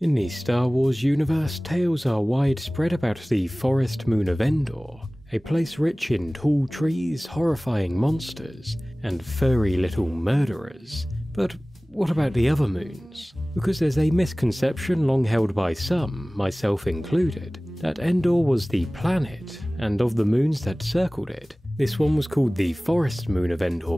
In the Star Wars universe, tales are widespread about the forest moon of Endor, a place rich in tall trees, horrifying monsters, and furry little murderers. But what about the other moons? Because there's a misconception long held by some, myself included, that Endor was the planet, and of the moons that circled it, this one was called the Forest Moon of Endor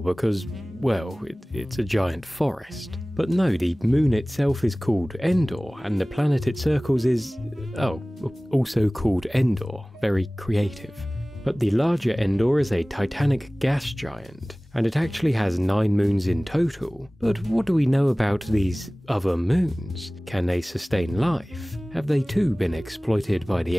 because, well, it, it's a giant forest. But no, the moon itself is called Endor, and the planet it circles is, oh, also called Endor. Very creative. But the larger Endor is a titanic gas giant, and it actually has nine moons in total. But what do we know about these other moons? Can they sustain life? Have they too been exploited by the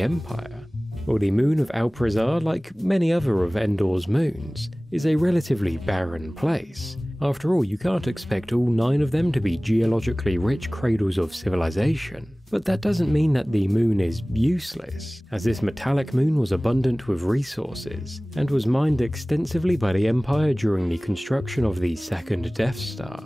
Empire? Well, the moon of Alprazar, like many other of Endor's moons, is a relatively barren place. After all, you can't expect all nine of them to be geologically rich cradles of civilization. But that doesn't mean that the moon is useless, as this metallic moon was abundant with resources, and was mined extensively by the Empire during the construction of the second Death Star.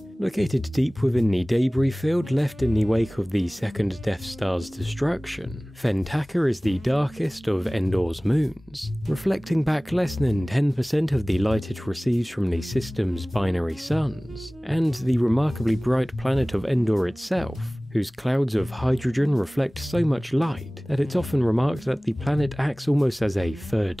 Located deep within the debris field left in the wake of the second Death Star's destruction, Fentaka is the darkest of Endor's moons, reflecting back less than 10% of the light it receives from the system's binary suns, and the remarkably bright planet of Endor itself, whose clouds of hydrogen reflect so much light that it's often remarked that the planet acts almost as a third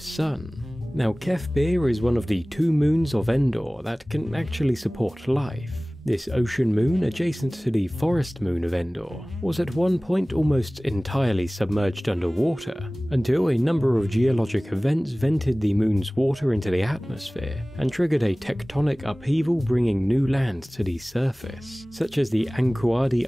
sun. Now, Kef Bir is one of the two moons of Endor that can actually support life. This ocean moon, adjacent to the forest moon of Endor, was at one point almost entirely submerged underwater, until a number of geologic events vented the moon's water into the atmosphere and triggered a tectonic upheaval bringing new land to the surface, such as the Ankuadi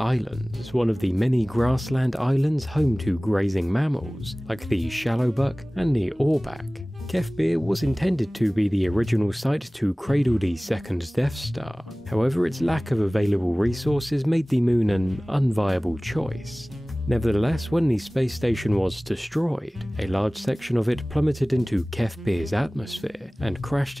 Islands, one of the many grassland islands home to grazing mammals like the shallowbuck and the orbak. Kef Bir was intended to be the original site to cradle the second Death Star, however its lack of available resources made the moon an unviable choice. Nevertheless, when the space station was destroyed, a large section of it plummeted into Kef Bir's atmosphere and crashed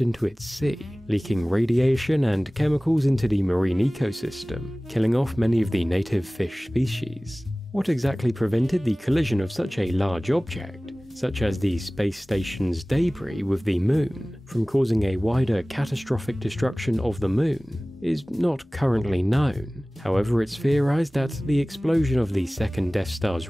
into its sea, leaking radiation and chemicals into the marine ecosystem, killing off many of the native fish species. What exactly prevented the collision of such a large object such as the space station's debris with the moon, from causing a wider catastrophic destruction of the moon, is not currently known. However, it's theorized that the explosion of the second Death Star's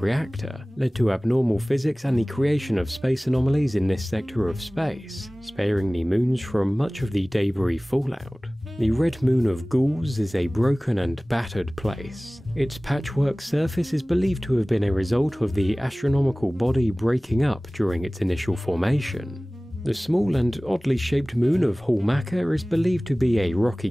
reactor led to abnormal physics and the creation of space anomalies in this sector of space, sparing the moons from much of the debris fallout. The Red Moon of Guls is a broken and battered place. Its patchwork surface is believed to have been a result of the astronomical body breaking up during its initial formation. The small and oddly shaped moon of Hulmacher is believed to be a rocky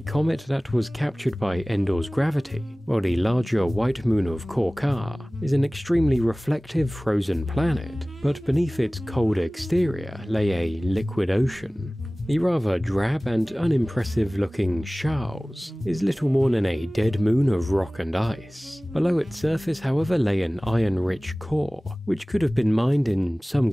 comet that was captured by Endor's gravity, while the larger white moon of Korkar is an extremely reflective frozen planet, but beneath its cold exterior lay a liquid ocean. The rather drab and unimpressive looking Charles is little more than a dead moon of rock and ice. Below its surface, however, lay an iron rich core, which could have been mined in some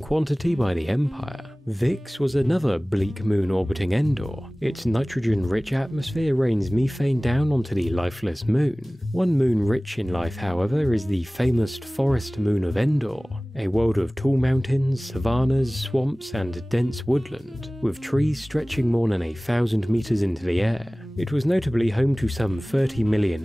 quantity by the Empire. Vix was another bleak moon orbiting Endor. Its nitrogen rich atmosphere rains methane down onto the lifeless moon. One moon rich in life, however, is the famous forest moon of Endor, a world of tall mountains, savannas, swamps, and dense woodland, with trees stretching more than a thousand meters into the air. It was notably home to some 30 million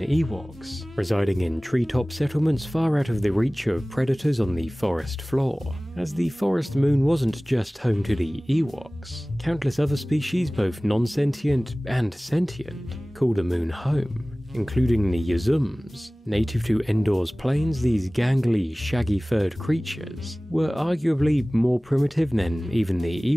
Ewoks, residing in treetop settlements far out of the reach of predators on the forest floor. As the forest moon wasn't just home to the Ewoks, countless other species, both non sentient and sentient, call the moon home including the Yuzzums. Native to Endor's plains, these gangly, shaggy-furred creatures were arguably more primitive than even the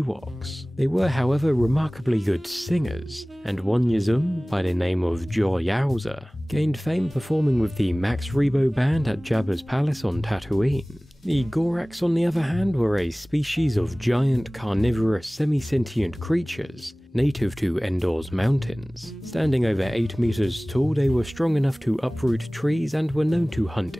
Ewoks. They were, however, remarkably good singers, and one Yuzzum, by the name of Joh Yowza, gained fame performing with the Max Rebo Band at Jabba's palace on Tatooine. The Gorax, on the other hand, were a species of giant carnivorous semi-sentient creatures native to Endor's mountains. Standing over 8 meters tall, they were strong enough to uproot trees and were known to hunt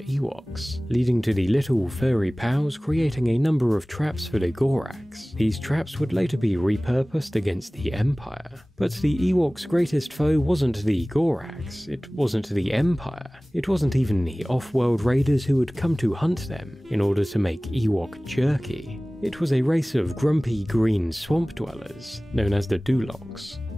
Ewoks, leading to the little furry pals creating a number of traps for the Gorax. These traps would later be repurposed against the Empire. But the Ewoks' greatest foe wasn't the Gorax, it wasn't the Empire, it wasn't even the off-world raiders who had come to hunt them in order to make Ewok jerky. It was a race of grumpy green swamp dwellers, known as the Duloks.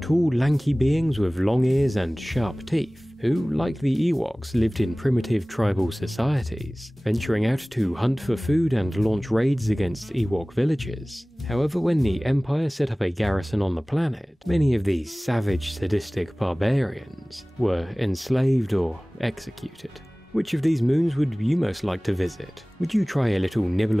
Tall, lanky beings with long ears and sharp teeth, who, like the Ewoks, lived in primitive tribal societies, venturing out to hunt for food and launch raids against Ewok villages. However, when the Empire set up a garrison on the planet, many of these savage, sadistic barbarians were enslaved or executed. Which of these moons would you most like to visit? Would you try a little nibble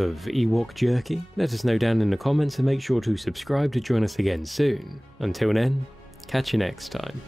of Ewok jerky? Let us know down in the comments and make sure to subscribe to join us again soon. Until then, catch you next time.